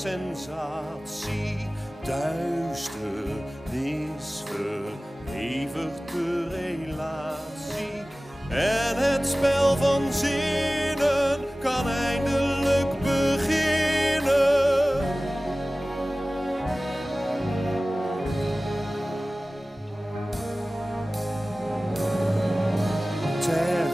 sensatie, duisternis te.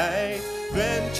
Hij bent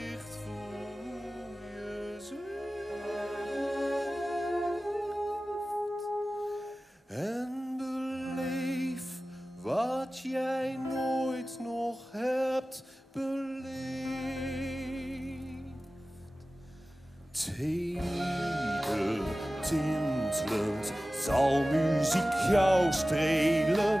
Teder, tintelend zal muziek jou strelen.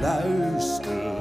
Luister,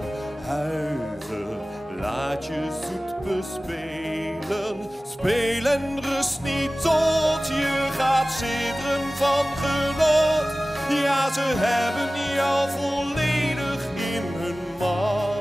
huiver, laat je zoet bespelen. Spelen rust niet tot je gaat zitteren van genot. Ja, ze hebben jou volledig in hun macht.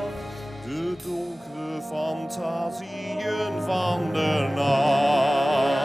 De donkere fantasieën van de nacht.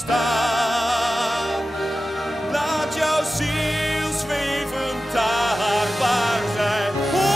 staan. Laat jouw ziel zweven daar zij hoort.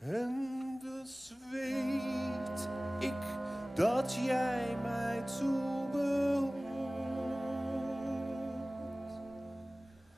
En dus weet ik dat jij mij toebehoort.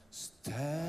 Stijl.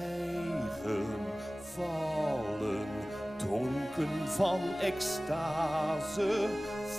van extase.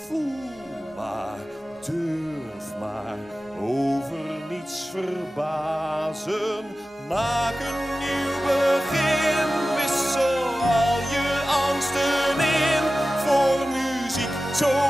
Voel maar, durf maar, over niets verbazen. Maak een nieuw begin, wissel al je angsten in voor muziek zo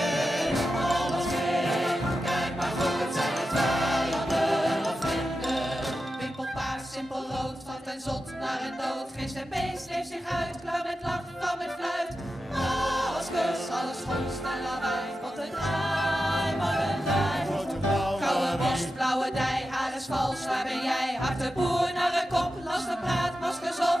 De boer naar een kop, las de praatmaskers op.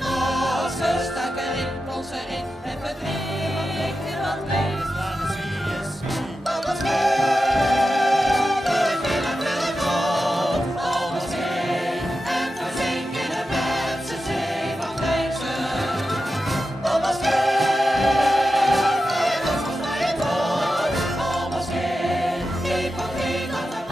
Maskers, stak erin, plons erin en verdween in wat weet.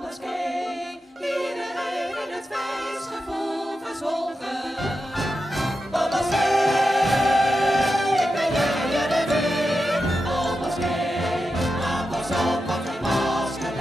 Kind, iedereen in het feestgevoel verzwolgen. Mama's kind, ik ben jij de weer. Mama's kind, maar pas op, want een masker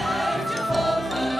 je volgen.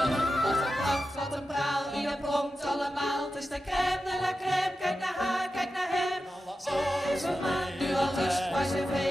Wat een wat een praal, ieder pronkt allemaal. Het is de crème de la crème, kijk naar haar, kijk naar hem. Zij is een man, nu al rust, maar cv, ja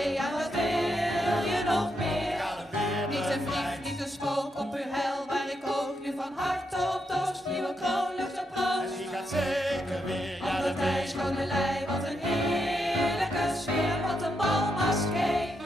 van harte op toost. Nieuwe kroon, lucht op proost. Die gaat zeker weer. Ja, dat ik. schone lei, wat een heerlijke sfeer, wat een balmaskee.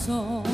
Vaak bezocht,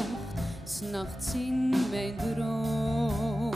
s'nachts in mijn droom.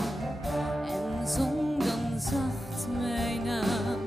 En zong dan zacht mijn naam,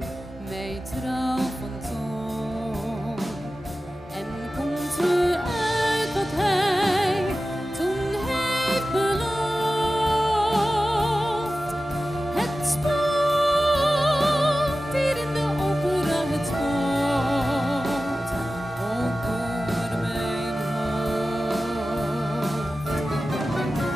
mij trouw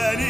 stem ben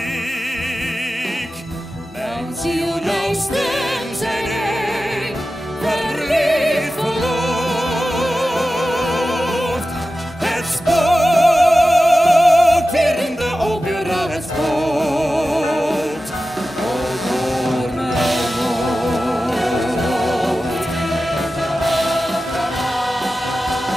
ik,